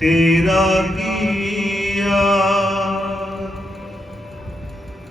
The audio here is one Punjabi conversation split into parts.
ਤੇਰਾ ਕੀਆ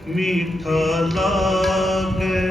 ਮੀਠਾ ਲਾਗੇ।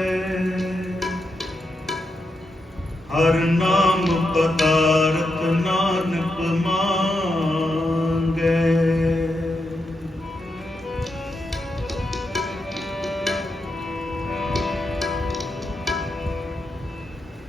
ਹਰ ਨਾਮ ਪਤਾਰਤ ਨਾਨਕ ਮੰਗੇ।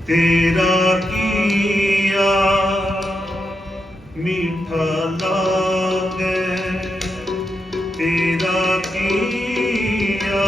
ਤੇਰਾ ਕੀ ਮਿਠਾ ਲਾਗੇ ਤੇਰਾ ਕੀਆ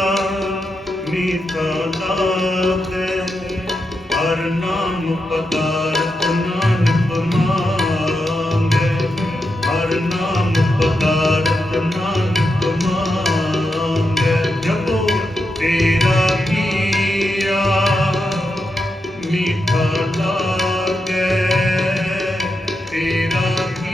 ਮਿਠਾ ਲਾਗੇ ਹਰ ਨਾਮ ਪਦਾਰਥ ਨਾਮ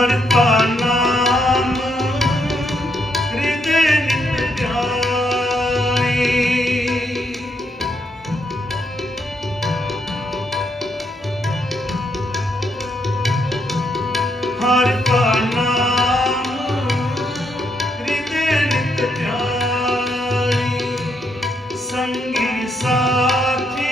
ਕਰਤਾ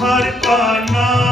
हर पाना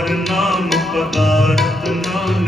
ਨਾਮ ਪਦਾਰਤ ਨਾਮ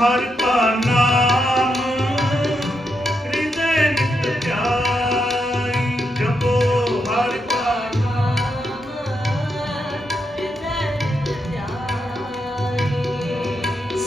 ਹਰ ਕਾ ਨਾਮ ਹਿਰਦੈ ਨਿਤ ਧਿਆਈ, ਜਪੋ ਹਰ ਕਾ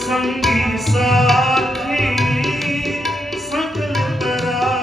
ਸੰਗੀ ਸਾਥੀ ਸਕਲ ਤਰਾਈ।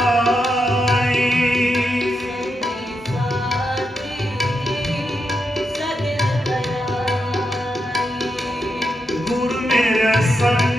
ਗੁਰ ਮੇਰਾ ਸੰਗ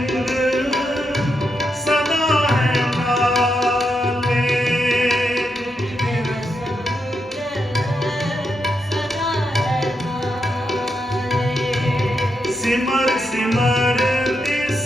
ਸਿਮਰ ਸਿਮਰ ਤਿਸ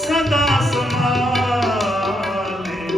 ਸਦਾ ਸੰਭਾਲੇ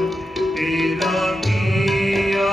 ਤੇਰਾ ਕੀਆ।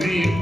ਵੀ